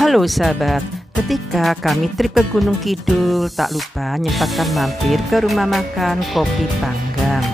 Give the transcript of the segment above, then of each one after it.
Halo sahabat, ketika kami trip ke Gunung Kidul, tak lupa nyempatkan mampir ke rumah makan Kopi Panggang.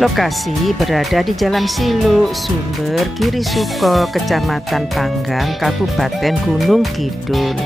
Lokasi berada di Jalan Silu, Sumber, Kiri Suko, Kecamatan Panggang, Kabupaten Gunung Kidul.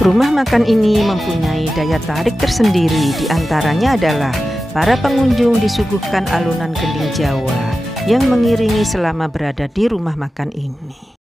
Rumah makan ini mempunyai daya tarik tersendiri, di antaranya adalah para pengunjung disuguhkan alunan gending Jawa yang mengiringi selama berada di rumah makan ini.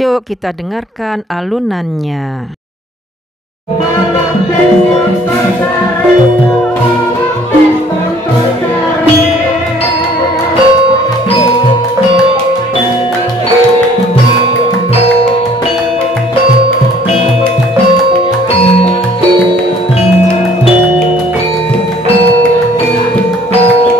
Yuk kita dengarkan alunannya.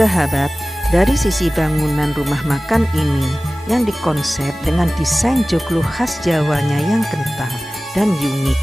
Sahabat, dari sisi bangunan rumah makan ini yang dikonsep dengan desain joglo khas Jawanya yang kental dan unik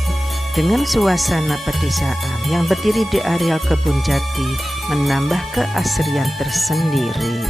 dengan suasana pedesaan yang berdiri di areal kebun jati menambah keasrian tersendiri.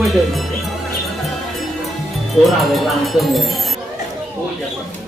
Kowe dek. Ora langsung ya. Oh iya.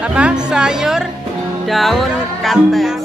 apa? Sayur daun kates.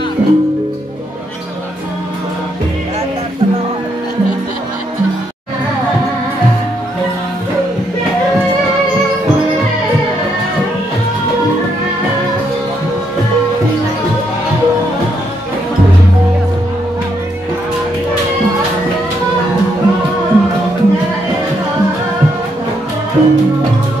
Música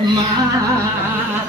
mau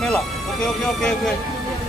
没了，ok ok ok ok。